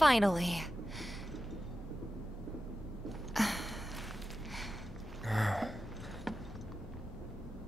finally.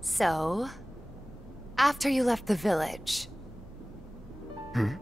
so, after you left the village... Hmm?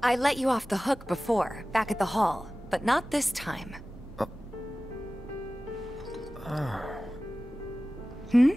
I let you off the hook before, back at the hall, but not this time. Hmm?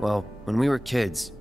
Well, when we were kids,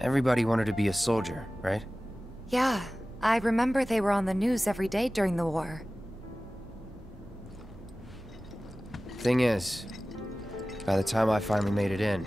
everybody wanted to be a soldier, right? Yeah, I remember they were on the news every day during the war. Thing is, by the time I finally made it in,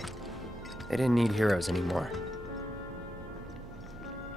they didn't need heroes anymore.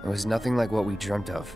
It was nothing like what we dreamt of.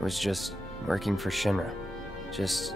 It was just working for Shinra. Just...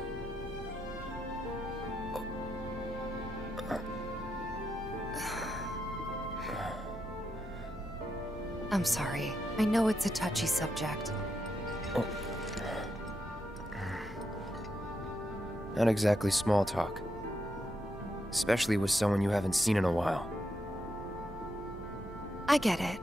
I'm sorry. I know it's a touchy subject. Oh. Not exactly small talk. Especially with someone you haven't seen in a while. I get it.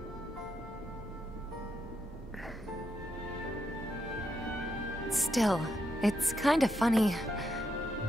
Still, it's kind of funny.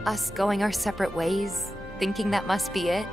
Us going our separate ways, thinking that must be it.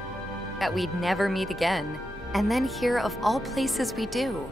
That we'd never meet again. And then here, of all places, we do.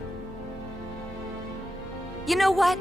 You know what?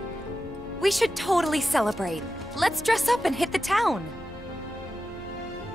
We should totally celebrate. Let's dress up and hit the town.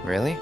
Really?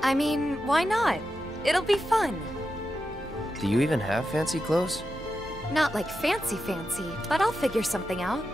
I mean, why not? It'll be fun. Do you even have fancy clothes? Not like fancy fancy, but I'll figure something out.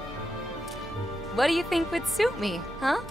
What do you think would suit me, huh?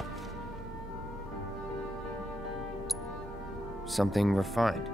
Something refined.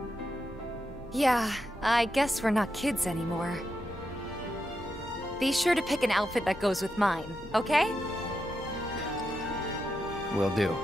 Yeah, I guess we're not kids anymore. Be sure to pick an outfit that goes with mine, okay? Will do.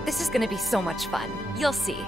This is gonna be so much fun. You'll see.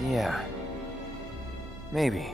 Yeah. Maybe.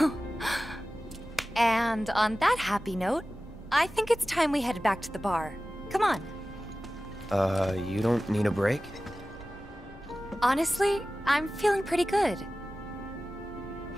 And on that happy note, I think it's time we head back to the bar. Come on. Uh, you don't need a break? Honestly, I'm feeling pretty good.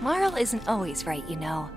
Marle isn't always right, you know.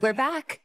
We're back.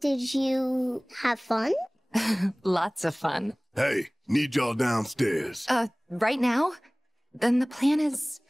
Did you have fun? Lots of fun. Hey, need y'all downstairs. Uh, right now? Then the plan is...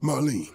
Marlene,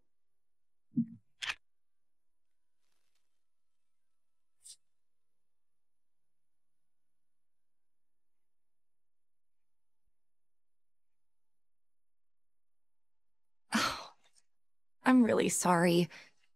I'm really sorry,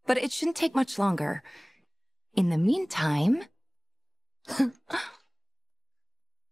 but it shouldn't take much longer. In the meantime...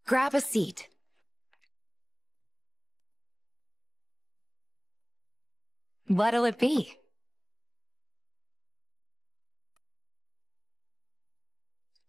grab a seat. What'll it be?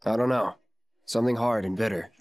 I don't know. Something hard and bitter.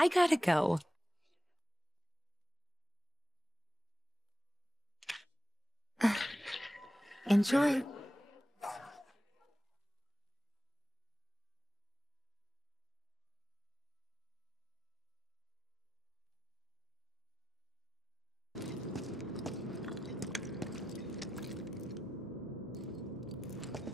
I gotta go. Enjoy.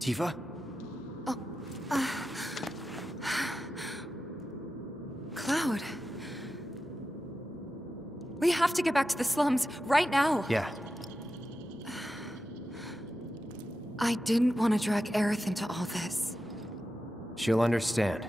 Tifa? Oh, uh, Cloud. We have to get back to the slums right now. Yeah. I didn't want to drag Aerith into all this. She'll understand.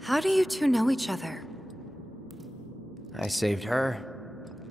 How do you two know each other? I saved her.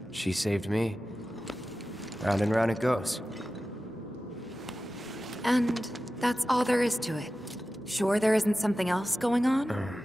She saved me. Round and round it goes. And that's all there is to it. Sure there isn't something else going on? Um,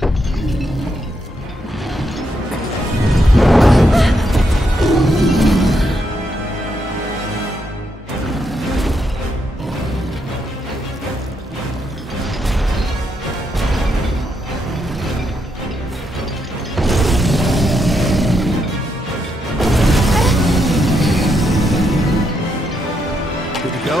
go?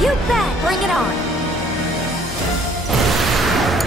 You bet! Bring it on!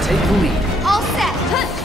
Take the lead. All set! Uh.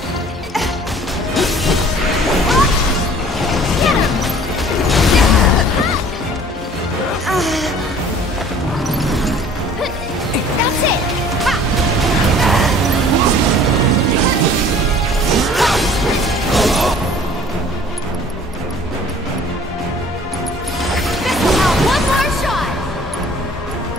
That's it!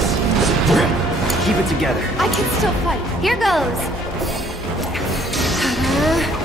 This. Keep it together. I can still fight. Here goes. Uh-huh.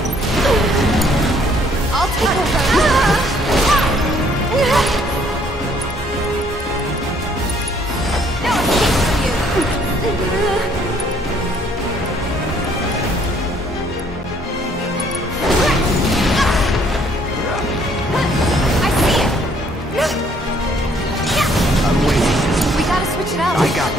I'll take over. No escape for you. Uh-huh.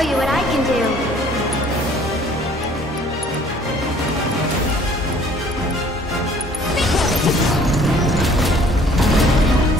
Show you what I can do.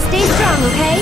Stay strong, okay?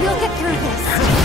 We'll get through this.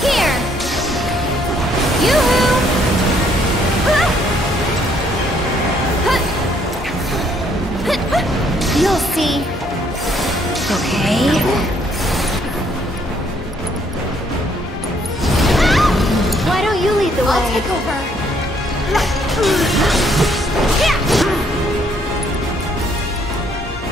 Here! Yoo-hoo! You'll see. Okay. Why don't you lead the way? I'll take over.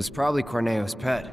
Was probably Corneo's pet.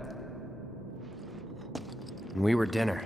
And we were dinner.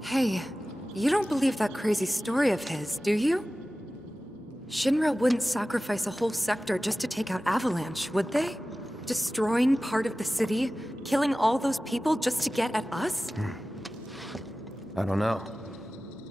Hey, you don't believe that crazy story of his, do you? Shinra wouldn't sacrifice a whole sector just to take out Avalanche, would they? Destroying part of the city, killing all those people just to get at us? Hmm. I don't know.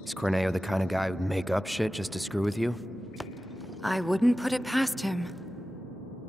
Is Corneo the kind of guy who'd make up shit just to screw with you? I wouldn't put it past him.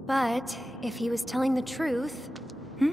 But, if he was telling the truth... Hmm?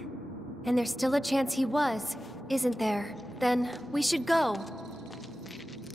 And there's still a chance he was, isn't there? Then we should go.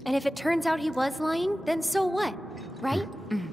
And if it turns out he was lying, then so what? Right? Mm-hmm.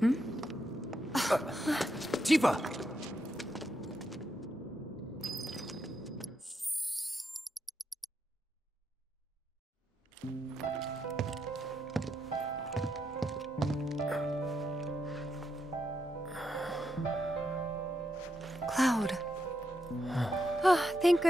Hmm? Uh, Tifa!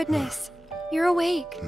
Goodness. You're awake.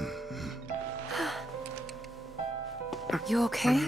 you okay?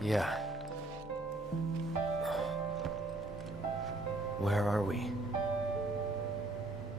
Yeah. Where are we?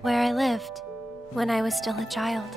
Where I lived, when I was still a child.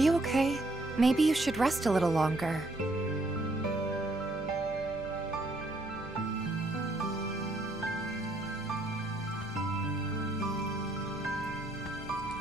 You okay? Maybe you should rest a little longer.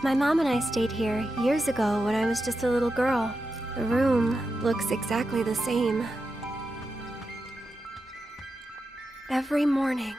My mom and I stayed here years ago when I was just a little girl. The room looks exactly the same. Every morning,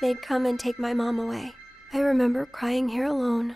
they'd come and take my mom away. I remember crying here alone.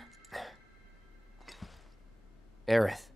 Aerith.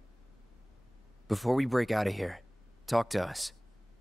Before we break out of here, talk to us.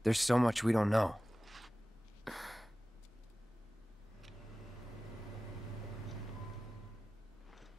There's so much we don't know.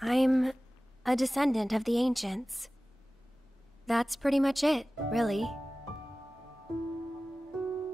I'm a descendant of the ancients. That's pretty much it, really.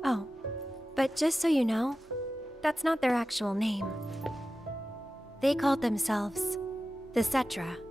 Oh, but just so you know, that's not their actual name. They called themselves the Cetra.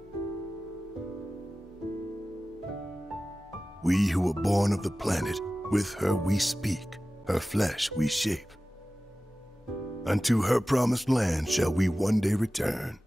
We who were born of the planet, with her we speak, her flesh we shape. Unto her promised land shall we one day return.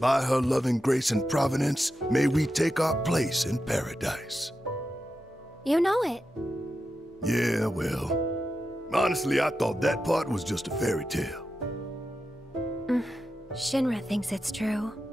By her loving grace and providence, may we take our place in paradise. You know it. Yeah, well, honestly, I thought that part was just a fairy tale. Mm, Shinra thinks it's true.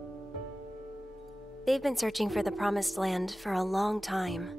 They've been searching for the Promised Land for a long time.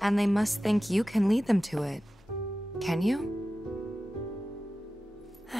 And they must think you can lead them to it. Can you?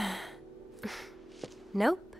Nope.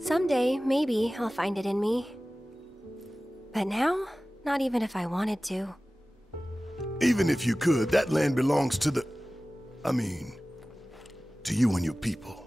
Someday, maybe, I'll find it in me. But now, not even if I wanted to. Even if you could, that land belongs to the. I mean, to you and your people.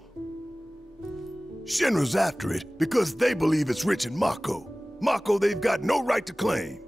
Shinra's after it because they believe it's rich in Mako. Mako they've got no right to claim.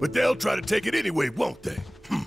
But they'll try to take it anyway, won't they? Hmm.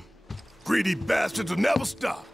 Greedy bastards will never stop.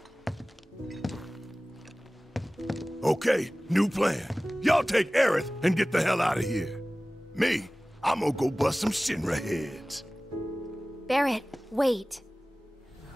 Okay, new plan. Y'all take Aerith and get the hell out of here. Me, I'm gonna go bust some Shinra heads. Barret, wait.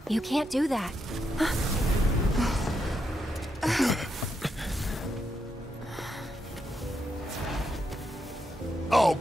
You can't do that.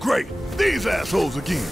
Great! These assholes again!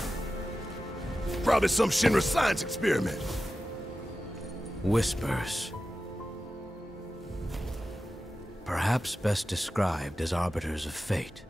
Probably some Shinra science experiment. Whispers. Perhaps best described as arbiters of fate.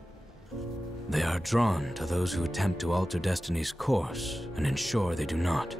They are drawn to those who attempt to alter destiny's course and ensure they do not.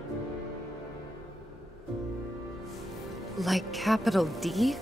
Like capital D?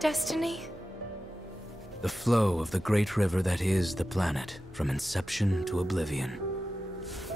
Destiny? The flow of the great river that is the planet, from inception to oblivion.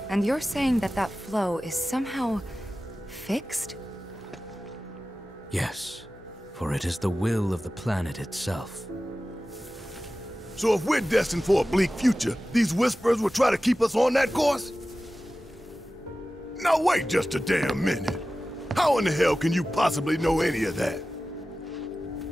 And you're saying that that flow is somehow... fixed? Yes, for it is the will of the planet itself. So if we're destined for a bleak future, these Whisperers will try to keep us on that course? Now wait just a damn minute. How in the hell can you possibly know any of that?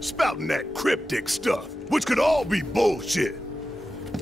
Spouting that cryptic stuff, which could all be bullshit.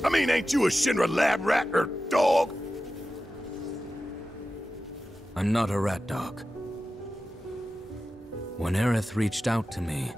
I mean, ain't you a Shinra lab rat or dog? I'm not a rat dog. When Aerith reached out to me,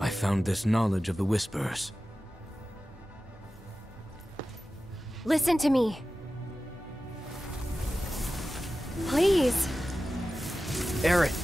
I found this knowledge of the Whispers. Listen to me. Please. Aerith!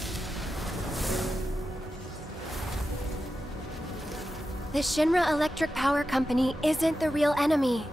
The Shinra Electric Power Company isn't the real enemy.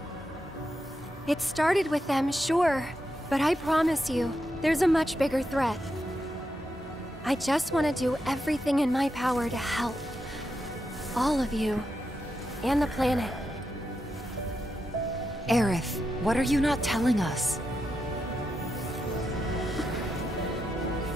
It started with them, sure, but I promise you, there's a much bigger threat. I just want to do everything in my power to help. All of you. And the planet. Aerith, what are you not telling us?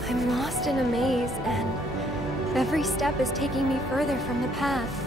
I'm lost in a maze, and every step is taking me further from the path.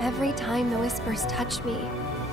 Every time the whispers touch me,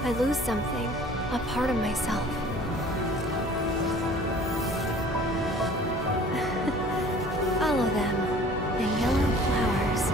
I lose something, a part of myself. Follow them, the yellow flowers.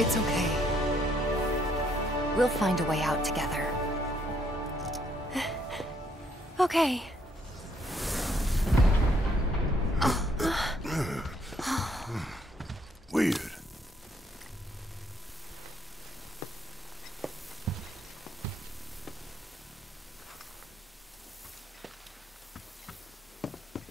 It's okay. We'll find a way out together. Okay.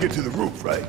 Get to the roof, right?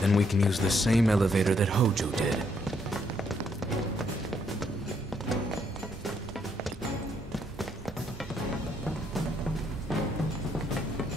Then we can use the same elevator that Hojo did.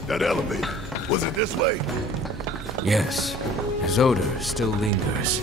That elevator. Was it this way? Yes, his odor still lingers.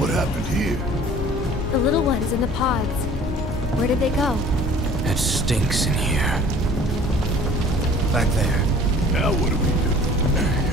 What happened here? The little ones in the pods. Where did they go? It stinks in here. Back there. Now what do we do?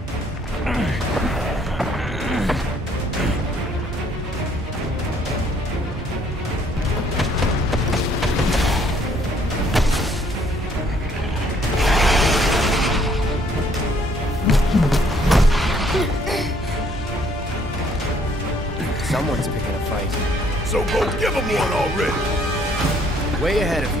Give them one already. Way ahead of you.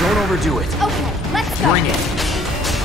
Don't overdo it. Okay, let's go. Bring it.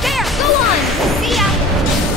There, go on! See ya!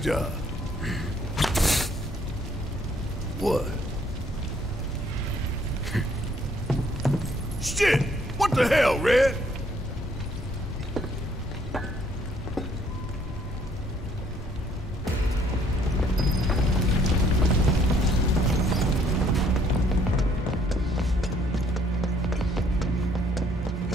Job. Uh, what?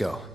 Go.